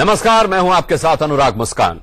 नमस्कार, मैं हूँ आपके साथ अनुराग मुस्कान।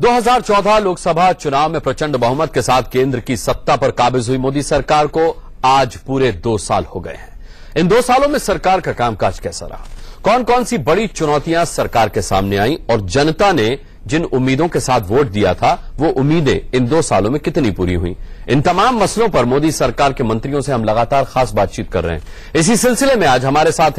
2014 लोकसभा चुनाव में प्रचंड बहुमत के साथ केंद्र की सत्ता पर काबिज हुई मोदी सरकार को आज पूरे दो साल हो गए हैं। इन दो सालों में सरकार का कामकाज कैसा रहा? कौन कौन सी बड़ी चुनौतियाँ सरकार के सामने आई और जनता ने जिन उम्मीदों के साथ वोट दिया था, वो उम्मीदें इन दो सालों में कितनी पूरी हुई? इन तमाम मसलों पर मोदी सरकार के मंत्रियों से हम लगातार खास बातचीत कर रहे हैं। इसी सिलसिले में आज हमारे साथ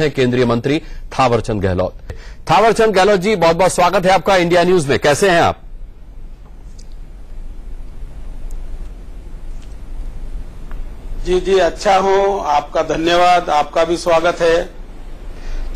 हैं केंद्रीय मंत्री थावरचंद गहलोत। थावरचंद गहलोत जी बहुत बहुत स्वागत है आपका इंडिया न्यूज़ में। कैसे हैं आप? जी जी अच्छा हूँ। आपका धन्यवाद। आपका भी स्वागत है।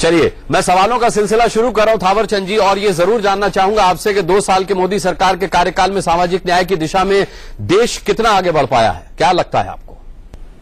चलिए मैं सवालों का सिलसिला शुरू कर रहा हूँ थावरचंद जी और ये ज़रूर जानना चाहूँगा आपसे कि दो साल के मोदी सरकार के कार्यकाल में सामाजिक न्याय की दिशा में देश कितना आगे बढ़ पाया है? क्या लगता है आपको?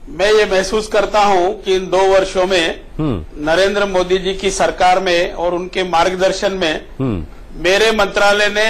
मैं ये महसूस करता हूँ कि इन दो वर्षों में नरेंद्र मोदी जी की सरकार में और उनके मार्गदर्शन में मेरे मंत्रालय ने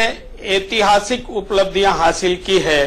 ऐतिहासिक उपलब्धियाँ हासिल की है।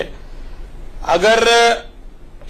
अगर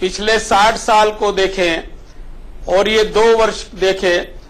पिछले 60 साल को देखें और ये दो वर्ष देखें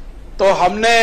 तो हमने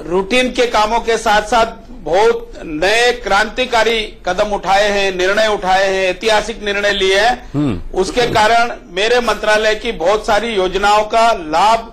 रूटीन के कामों के साथ साथ बहुत नए क्रांतिकारी कदम उठाए हैं निर्णय उठाए हैं ऐतिहासिक निर्णय लिए हैं। उसके कारण मेरे मंत्रालय की बहुत सारी योजनाओं का लाभ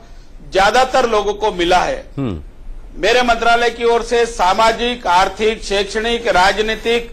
ज़्यादातर लोगों को मिला है। मेरे मंत्रालय की ओर से सामाजिक आर्थिक शैक्षणिक राजनीतिक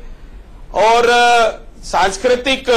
और सांस्कृतिक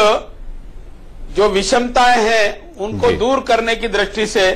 जो विषमताएँ हैं उनको दूर करने की दृष्टि से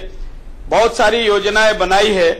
बहुत सारी योजनाएँ बनाई है।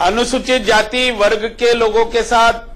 अनुसूचित जाति वर्ग के लोगों के साथ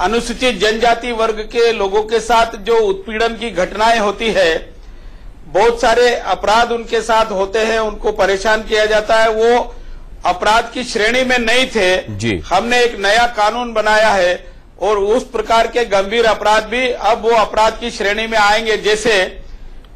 अनुसूचित जनजाति वर्ग के लोगों के साथ जो उत्पीड़न की घटनाएँ होती है बहुत सारे अपराध उनके साथ होते हैं उनको परेशान किया जाता है। वो अपराध की श्रेणी में नहीं थे। जी। हमने एक नया कानून बनाया है और उस प्रकार के गंभीर अपराध भी अब वो अपराध की श्रेणी में आएँगे। जैसे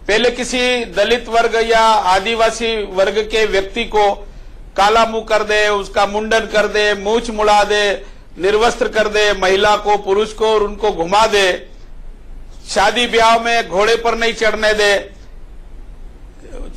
पहले किसी दलित वर्ग या आदिवासी वर्ग के व्यक्ति को काला मुँह कर दे, उसका मुंडन कर दे, मूछ मुड़ा दे, निर्वस्त्र कर दे, महिला को, पुरुष को और उनको घुमा दे, शादी ब्याह में घोड़े पर नहीं चढ़ने दे,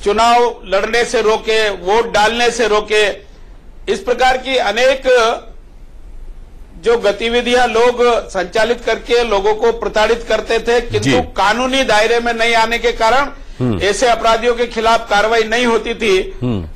चुनाव लड़ने से रोके, वोट डालने से रोके, इस प्रकार की अनेक जो गतिविधियाँ लोग संचालित करके लोगों को प्रताड़ित करते थे। किंतु कानूनी दायरे में नहीं आने के कारण ऐसे अपराधियों के खिलाफ कार्रवाई नहीं होती थी।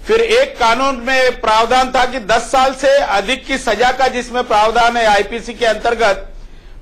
फिर एक कानून में प्रावधान था कि 10 साल से अधिक की सजा का जिसमें प्रावधान है आईपीसी के अंतर्गत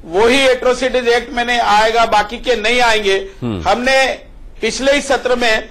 वही एट्रोसिटीज एक्ट में नहीं आएगा बाकी के नहीं आएँगे। हमने पिछले ही सत्र में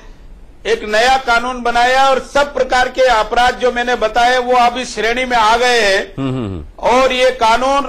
एक नया कानून बनाया और सब प्रकार के अपराध जो मैंने बताए वो अब इस श्रेणी में आ गए हैं। और ये कानून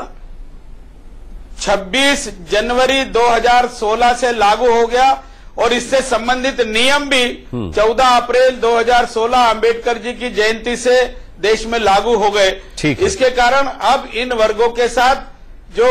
26 जनवरी 2016 से लागू हो गया और इससे संबंधित नियम भी 14 अप्रैल 2016 अंबेडकर जी की जयंती से देश में लागू हो गए। इसके कारण अब इन वर्गों के साथ जो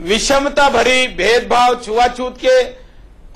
विषमता भरी भेदभाव छुआछूत के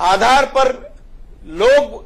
आधार पर लोग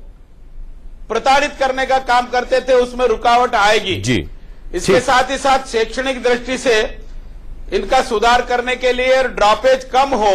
प्रताड़ित करने का काम करते थे उसमें रुकावट आएगी। जी। इसके साथ ही साथ शैक्षणिक दृष्टि से इनका सुधार करने के लिए ड्रॉपेज कम हो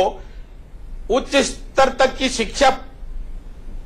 उच्च स्तर तक की शिक्षा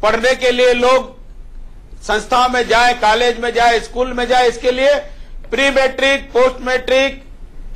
पढ़ने के लिए लोग संस्थाओं में जाए कॉलेज में जाए स्कूल में जाए इसके लिए pre matric post matric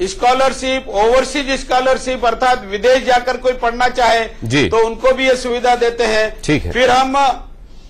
scholarship overseas scholarship अर्थात विदेश जाकर कोई पढ़ना चाहे तो उनको भी ये सुविधा देते हैं। है। फिर हम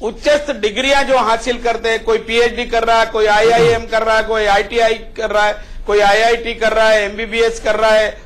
उच्चस्त डिग्रियाँ जो हासिल करते हैं कोई पीएचडी कर रहा है कोई आईआईएम कर रहा है कोई आईटीआई कर रहा है कोई आईआईटी कर रहा है एमबीबीएस कर रहा है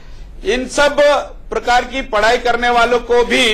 इन सब प्रकार की पढ़ाई करने वालों को भी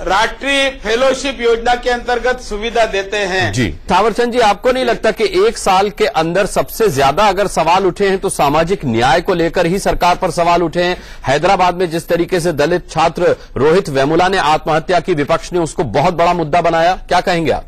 राष्ट्रीय फेलोशिप योजना के अंतर्गत सुविधा देते हैं। जी। थावरचंद जी आपको नहीं लगता कि एक साल के अंदर सबसे ज़्यादा अगर सवाल उठे हैं तो सामाजिक न्याय को लेकर ही सरकार पर सवाल उठे हैं? हैदराबाद में जिस तरीके से दलित छात्र रोहित वेमुला ने आत्महत्या की विपक्ष ने उसको बहुत बड़ा मुद्दा बनाया। क्या कहेंगे आप?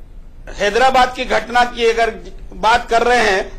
हैदराबाद की घटना की अगर बात कर रहे हैं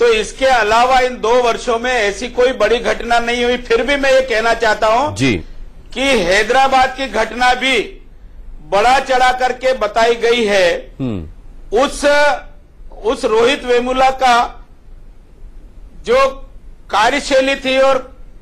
तो इसके अलावा इन दो वर्षों में ऐसी कोई बड़ी घटना नहीं हुई। फिर भी मैं ये कहना चाहता हूँ जी। कि हैदराबाद की घटना भी बड़ा चढ़ा करके बताई गई है उस उस रोहित वेमुला का जो कार्यशैली थी और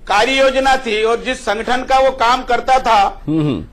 कार्य योजना थी और जिस संगठन का वो काम करता था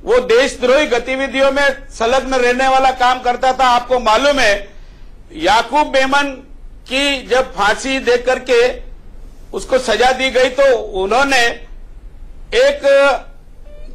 वो देशद्रोही गतिविधियों में संलग्न रहने वाला काम करता था। आपको मालूम है याकूब बेमन की जब फांसी दे करके उसको सजा दी गई तो उन्होंने एक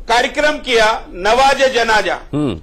कार्यक्रम किया नवाज़ जनाजा। हम्म।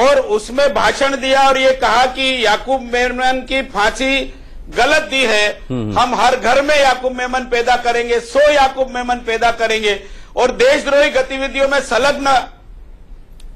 और उसमें भाषण दिया और ये कहा कि याकूब मेमन की फांसी गलत दी है। हम हर घर में याकूब मेमन पैदा करेंगे सो याकूब मेमन पैदा करेंगे। और देशद्रोही गतिविधियों में संलग्न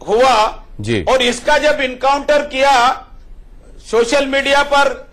हुआ। जी। और इसका जब इनकाउंटर किया सोशल मीडिया पर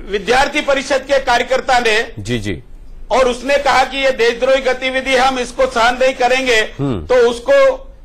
विद्यार्थी परिषद के कार्यकर्ता ने जी जी। और उसने कहा कि ये देशद्रोही गतिविधि हम इसको सहन नहीं करेंगे। तो उसको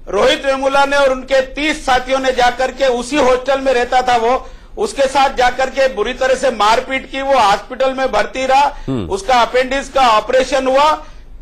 रोहित वेमुला ने और उनके तीस साथियों ने जाकर के उसी हॉस्टल में रहता था वो। उसके साथ जाकर के बुरी तरह से मारपीट की वो हॉस्पिटल में भर्ती रहा। उसका अपेंडिक्स का ऑपरेशन हुआ।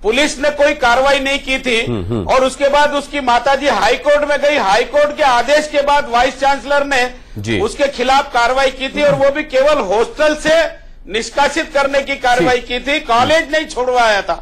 पुलिस ने कोई कार्रवाई नहीं की थी। और उसके बाद उसकी माताजी हाई कोर्ट में गई। हाईकोर्ट के आदेश के बाद वाइस चांसलर ने उसके खिलाफ कार्रवाई की थी और वो भी केवल हॉस्टल से निष्कासित करने की कार्रवाई की थी कॉलेज नहीं छोड़वाया था।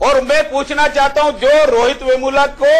और मैं पूछना चाहता हूँ जो रोहित वेमुला को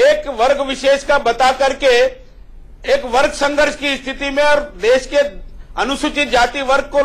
एक वर्ग विशेष का बता करके एक वर्ग संघर्ष की स्थिति में और देश के अनुसूचित जाति वर्ग को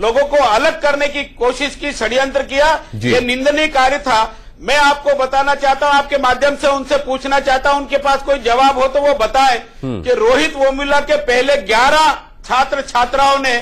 लोगों को अलग करने की कोशिश की षड्यंत्र किया ये निंदनीय कार्य था। मैं आपको बताना चाहता हूँ आपके माध्यम से उनसे पूछना चाहता हूँ उनके पास कोई जवाब हो तो वो बताए कि रोहित वोमिला के पहले 11 छात्र छात्राओं ने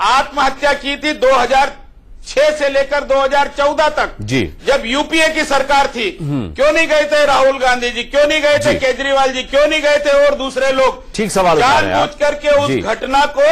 आत्महत्या की थी 2006 से लेकर 2014 तक। जी। जब यूपीए की सरकार थी क्यों नहीं गए थे राहुल गांधी जी? क्यों नहीं गए थे केजरीवाल जी? क्यों नहीं गए थे और दूसरे लोग? ठीक सवाल पूछ जानबूझ करके उस घटना को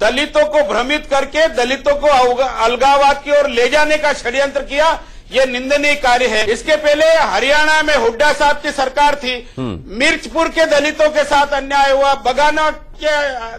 दलितों को भ्रमित करके दलितों को अलगाववाद की ओर ले जाने का षड्यंत्र किया ये निंदनीय कार्य है। इसके पहले हरियाणा में हुड्डा साहब की सरकार थी। मिर्चपुर के दलितों के साथ अन्याय हुआ बगाना के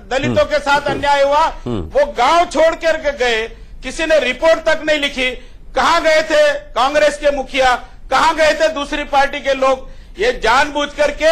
दलितों के साथ अन्याय हुआ। वो गाँव छोड़ कर के गए। किसी ने रिपोर्ट तक नहीं लिखी। कहाँ गए थे? कांग्रेस के मुखिया। कहाँ गए थे? दूसरी पार्टी के लोग। ये जानबूझ करके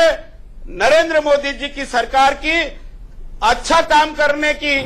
नरेंद्र मोदी जी की सरकार की अच्छा काम करने की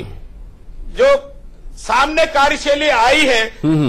जो सामने कार्यशैली आई है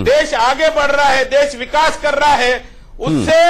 देश आगे बढ़ रहा है देश विकास कर रहा है उससे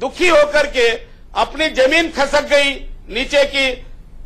दुखी होकर के अपनी ज़मीन खसक गई नीचे की।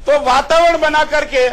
तो वातावरण बना करके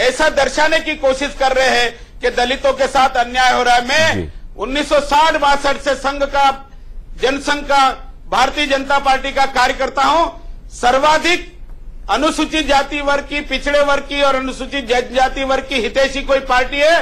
ऐसा दर्शाने की कोशिश कर रहे हैं कि दलितों के साथ अन्याय हो रहा है। मैं उन्नीस सौ से संघ का जनसंघ का भारतीय जनता पार्टी का कार्यकर्ता हूँ। सर्वाधिक अनुसूचित जाति वर्ग की पिछड़े वर्ग की और अनुसूचित जनजाति वर्ग की हितैषी कोई पार्टी है?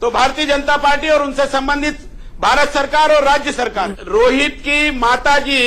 तो भारतीय जनता पार्टी और उनसे संबंधित भारत सरकार और राज्य सरकार। रोहित की माताजी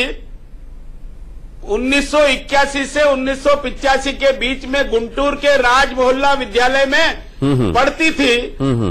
1981 से 1985 के बीच में गुंटूर के राज मोहल्ला विद्यालय में पढ़ती थी।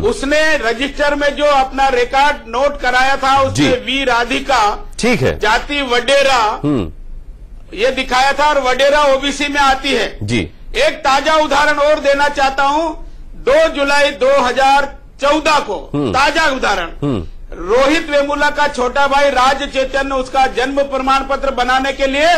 उसने रजिस्टर में जो अपना रिकॉर्ड नोट कराया था जी। उसमें वी राधिका ठीक है। जाति वडेरा हम्म। ये दिखाया था और वडेरा ओबीसी में आती है। जी। एक ताज़ा उदाहरण और देना चाहता हूँ। 2 जुलाई 2014 को ताज़ा उदाहरण हम्म रोहित वेमुला का छोटा भाई राज चैतन्य उसका जन्म प्रमाण पत्र बनाने के लिए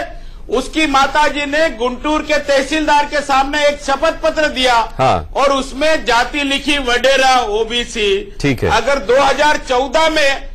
उसकी माताजी ने गुंटूर के तहसीलदार के सामने एक शपथ पत्र दिया हाँ। और उसमें जाति लिखी वडेरा ओबीसी ठीक है। अगर 2014 में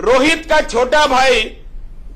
रोहित का छोटा भाई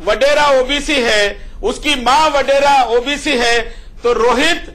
वडेरा ओबीसी है उसकी माँ वडेरा ओबीसी है तो रोहित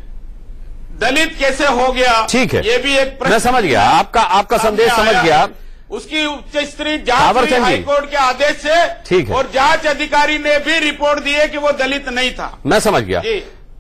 दलित कैसे हो गया? ठीक है। ये भी एक मैं समझ गया। आपका आपका संदेश समझ गया। उसकी उच्च स्तरीय जाँच। हाईकोर्ट के आदेश से ठीक है। और जाँच अधिकारी ने भी रिपोर्ट दी है कि वो दलित नहीं था। मैं समझ गया। जी।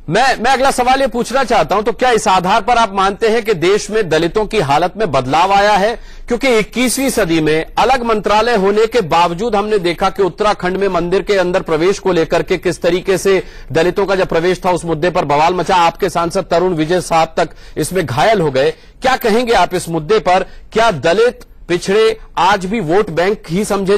मैं मैं अगला सवाल ये पूछना चाहता हूँ तो क्या इस आधार पर आप मानते हैं कि देश में दलितों की हालत में बदलाव आया है? क्योंकि 21वीं सदी में अलग मंत्रालय होने के बावजूद हमने देखा कि उत्तराखंड में मंदिर के अंदर प्रवेश को लेकर के किस तरीके से दलितों का जब प्रवेश था उस मुद्दे पर बवाल मचा, आपके सांसद तरुण विजय साहब तक इसमें घायल हो गए। क्या कहेंगे आप इस मुद्दे पर? क्या दलित पिछड़े आज भी वोट बैंक ही समझे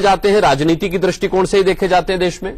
जाते हैं? राजनीति की दृष्टिकोण से ही देखे जाते हैं देश में।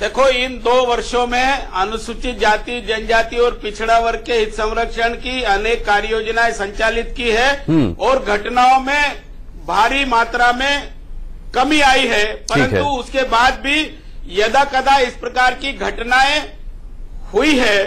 देखो इन दो वर्षों में अनुसूचित जाति जनजाति और पिछड़ा वर्ग के हित संरक्षण की अनेक कार्य योजनाएँ संचालित की है और घटनाओं में भारी मात्रा में कमी आई है। परंतु उसके बाद भी यदा कदा इस प्रकार की घटनाएँ हुई है।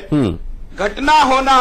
घटना होना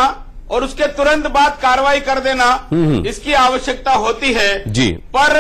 और उसके तुरंत बाद कार्रवाई कर देना इसकी आवश्यकता होती है। जी। पर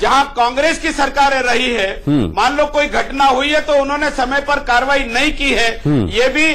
जहाँ कांग्रेस की सरकारें रही है मान लो कोई घटना हुई है तो उन्होंने समय पर कार्रवाई नहीं की है। ये भी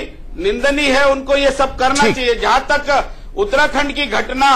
निंदनीय है उनको ये सब करना चाहिए। जहाँ तक उत्तराखंड की घटना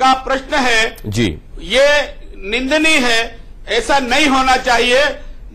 का प्रश्न है जी। ये निंदनीय है। ऐसा नहीं होना चाहिए।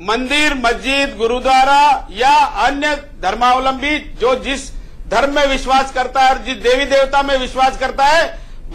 मंदिर मस्जिद गुरुद्वारा या अन्य धर्मावलंबी जो जिस धर्म में विश्वास करता है और जिस देवी देवता में विश्वास करता है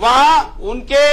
वहाँ उनके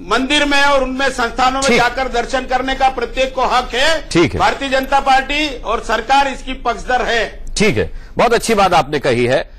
मंदिर में और उनमें संस्थानों में जाकर दर्शन करने का प्रत्येक को हक है। ठीक है। भारतीय जनता पार्टी और सरकार इसकी पक्षधर है। ठीक है। बहुत अच्छी बात आपने कही है।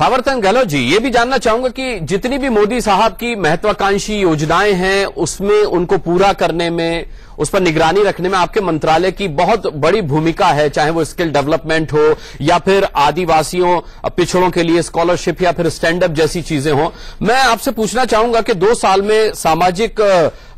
थावरचंद गहलोत जी, ये भी जानना चाहूँगा कि जितनी भी मोदी साहब की महत्वाकांक्षी योजनाएँ हैं, उसमें उनको पूरा करने में, उस पर निगरानी रखने में आपके मंत्रालय की बहुत बड़ी भूमिका है, चाहे वो स्किल डेवलपमेंट हो, या फिर आदिवासियों, पिछड़ों के लिए स्कॉलरशिप, या फिर स्टैंड अप जैसी चीज़ें हो। मैं आपसे पूछना चाहूँगा कि दो साल में सामाजिक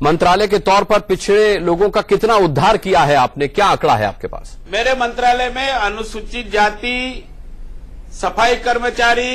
मंत्रालय के तौर पर पिछड़े लोगों का कितना उद्धार किया है आपने? क्या आंकड़ा है आपके पास? मेरे मंत्रालय में अनुसूचित जाति सफ़ाई कर्मचारी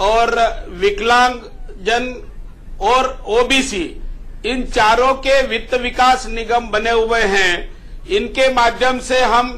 और विकलांग जन और ओबीसी इन चारों के वित्त विकास निगम बने हुए हैं। इनके माध्यम से हम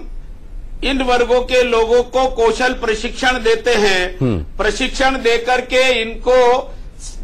इन वर्गों के लोगों को कौशल प्रशिक्षण देते हैं। प्रशिक्षण देकर के इनको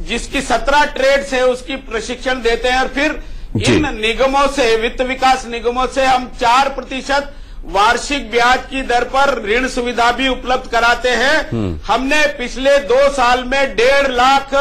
जिसकी सत्रह ट्रेड्स है उसकी प्रशिक्षण देते हैं। और फिर इन निगमों से वित्त विकास निगमों से हम चार प्रतिशत वार्षिक ब्याज की दर पर ऋण सुविधा भी उपलब्ध कराते हैं। हमने पिछले दो साल में डेढ़ लाख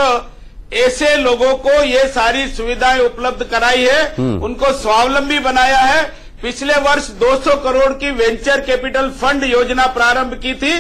ऐसे लोगों को ये सारी सुविधाएँ उपलब्ध कराई है। उनको स्वावलंबी बनाया है। पिछले वर्ष 200 करोड़ की वेंचर कैपिटल फंड योजना प्रारंभ की थी।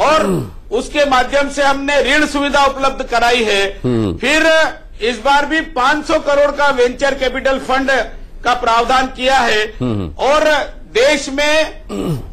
और उसके माध्यम से हमने ऋण सुविधा उपलब्ध कराई है। फिर इस बार भी 500 करोड़ का वेंचर कैपिटल फंड का प्रावधान किया है। और देश में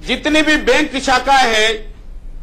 जितनी भी बैंक शाखाएँ हैं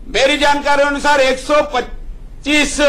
मेरी जानकारी अनुसार 125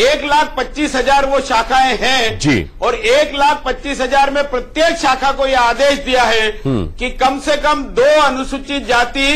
एक लाख पच्चीस हज़ार वो शाखाएँ हैं। जी। और एक लाख पच्चीस हज़ार में प्रत्येक शाखा को यह आदेश दिया है कि कम से कम दो अनुसूचित जाति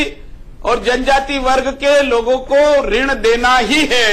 और जनजाति वर्ग के लोगों को ऋण देना ही है।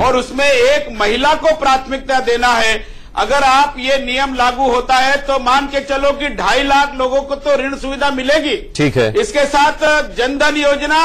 और उसमें एक महिला को प्राथमिकता देना है। अगर आप ये नियम लागू होता है तो मान के चलो कि ढाई लाख लोगों को तो ऋण सुविधा मिलेगी। ठीक है। इसके साथ जनधन योजना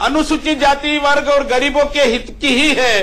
अनुसूचित जाति वर्ग और गरीबों के हित की ही है।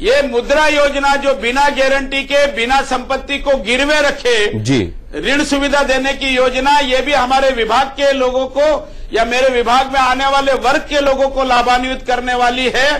ये मुद्रा योजना जो बिना गारंटी के बिना संपत्ति को गिरवे रखे जी। ऋण सुविधा देने की योजना ये भी हमारे विभाग के लोगों को या मेरे विभाग में आने वाले वर्ग के लोगों को लाभान्वित करने वाली है।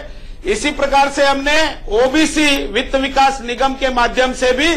इसी प्रकार से हमने ओबीसी वित्त विकास निगम के माध्यम से भी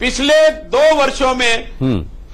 पिछले दो वर्षों में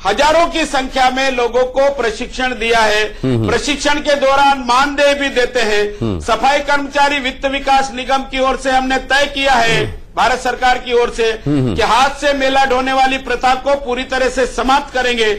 हज़ारों की संख्या में लोगों को प्रशिक्षण दिया है। प्रशिक्षण के दौरान मानदेय भी देते हैं। सफ़ाई कर्मचारी वित्त विकास निगम की ओर से हमने तय किया है भारत सरकार की ओर से कि हाथ से मेला ढोने वाली प्रथा को पूरी तरह से समाप्त करेंगे।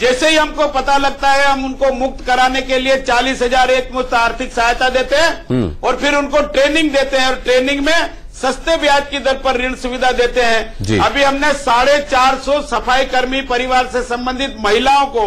जैसे ही हमको पता लगता है हम उनको मुक्त कराने के लिए चालीस हज़ार एक मुफ़्त आर्थिक सहायता देते हैं और फिर उनको ट्रेनिंग देते हैं और ट्रेनिंग में सस्ते ब्याज की दर पर ऋण सुविधा देते हैं। अभी हमने साढ़े चार सौ सफ़ाई कर्मी परिवार से संबंधित महिलाओं को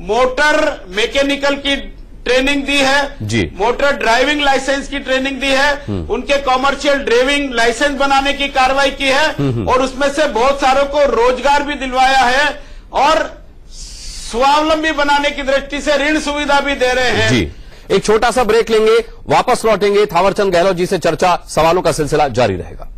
मोटर मैकेनिकल की ट्रेनिंग दी है। जी। मोटर ड्राइविंग लाइसेंस की ट्रेनिंग दी है। उनके कॉमर्शियल ड्राइविंग लाइसेंस बनाने की कार्रवाई की है। और उसमें से बहुत सारों को रोज़गार भी दिलवाया है और स्वावलंबी बनाने की दृष्टि से ऋण सुविधा भी दे रहे हैं। जी। एक छोटा सा ब्रेक लेंगे वापस लौटेंगे। थावरचंद गहलोत जी से चर्चा सवालों का सिलसिला जारी रहेगा।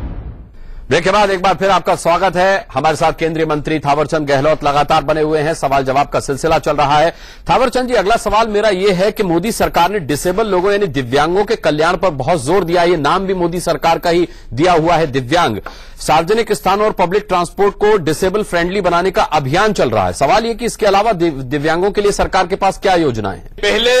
ब्रेक के बाद एक बार फिर आपका स्वागत है। हमारे साथ केंद्रीय मंत्री थावरचंद गहलोत लगातार बने हुए हैं। सवाल जवाब का सिलसिला चल रहा है। थावरचंद जी, अगला सवाल मेरा यह है कि मोदी सरकार ने डिसेबल लोगों, यानी दिव्यांगों के कल्याण पर बहुत ज़ोर दिया ये नाम भी मोदी सरकार का ही दिया हुआ है, दिव्यांग। सार्वजनिक स्थानों और पब्लिक ट्रांसपोर्ट को डिसेबल फ्रेंडली बनाने का अभियान चल रहा है। सवाल ये कि इसके अलावा दिव्यांगों के लिए सरकार के पास क्या योजनाएँ हैं? पहले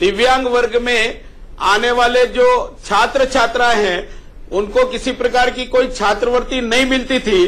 दिव्यांग वर्ग में आने वाले जो छात्र छात्राएँ हैं उनको किसी प्रकार की कोई छात्रवृत्ति नहीं मिलती थी।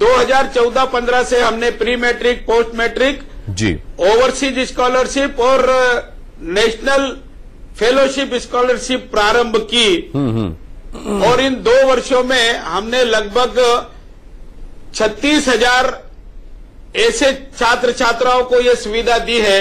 2014-15 से हमने प्री मैट्रिक पोस्ट मैट्रिक जी। ओवरसीज स्कॉलरशिप और नेशनल फेलोशिप स्कॉलरशिप प्रारंभ की। और इन दो वर्षों में हमने लगभग छत्तीस हज़ार ऐसे छात्र छात्राओं को ये सुविधा दी है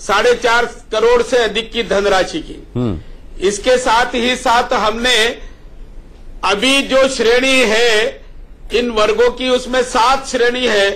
साढ़े चार करोड़ से अधिक की धनराशि की। इसके साथ ही साथ हमने अभी जो श्रेणी है इन वर्गों की उसमें सात श्रेणी है।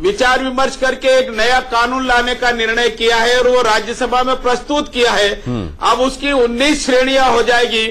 विचार विमर्श करके एक नया कानून लाने का निर्णय किया है और वो राज्यसभा में प्रस्तुत किया है। अब उसकी 19 श्रेणियाँ हो जाएगी।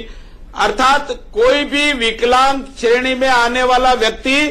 अर्थात कोई भी विकलांग श्रेणी में आने वाला व्यक्ति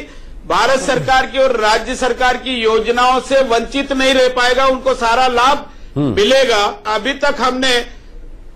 भारत सरकार की और राज्य सरकार की योजनाओं से वंचित नहीं रह पाएगा उनको सारा लाभ मिलेगा। अभी तक हमने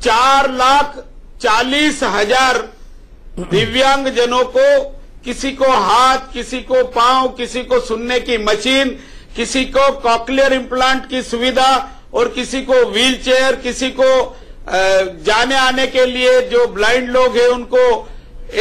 चार लाख चालीस हज़ार दिव्यांग जनों को किसी को हाथ किसी को पाँव किसी को सुनने की मशीन किसी को कॉकलियर इम्प्लांट की सुविधा और किसी को व्हील चेयर किसी को जाने आने के लिए जो ब्लाइंड लोग हैं उनको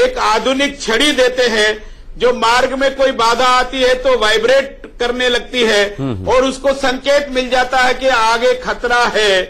एक आधुनिक छड़ी देते हैं। जो मार्ग में कोई बाधा आती है तो वाइब्रेट करने लगती है और उसको संकेत मिल जाता है कि आगे खतरा है।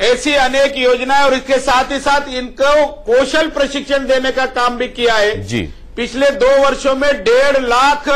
ऐसी अनेक योजनाएँ और इसके साथ ही साथ इनको कौशल प्रशिक्षण देने का काम भी किया है। जी। पिछले दो वर्षों में डेढ़ लाख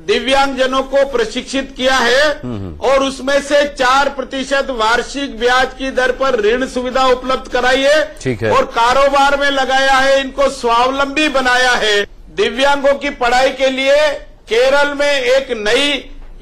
दिव्यांगजनों को प्रशिक्षित किया है और उसमें से चार प्रतिशत वार्षिक ब्याज की दर पर ऋण सुविधा उपलब्ध कराई है ठीक है। और कारोबार में लगाया है इनको स्वावलंबी बनाया है। दिव्यांगों की पढ़ाई के लिए केरल में एक नई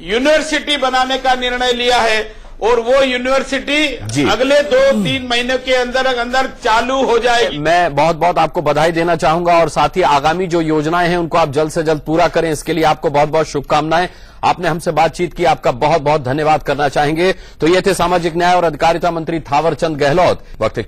यूनिवर्सिटी बनाने का निर्णय लिया है। और वो यूनिवर्सिटी अगले दो तीन महीने के अंदर अंदर चालू हो जाएगी। मैं बहुत बहुत आपको बधाई देना चाहूँगा और साथ ही आगामी जो योजनाएँ हैं उनको आप जल्द से जल्द पूरा करें। इसके लिए आपको बहुत बहुत शुभकामनाएँ। आपने हमसे बातचीत की आपका बहुत बहुत धन्यवाद करना चाहेंगे। तो ये थे सामाजिक न्याय और अधिकारिता मंत्री थावरचंद गहलोत। वक्त